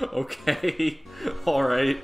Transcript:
okay. Alright.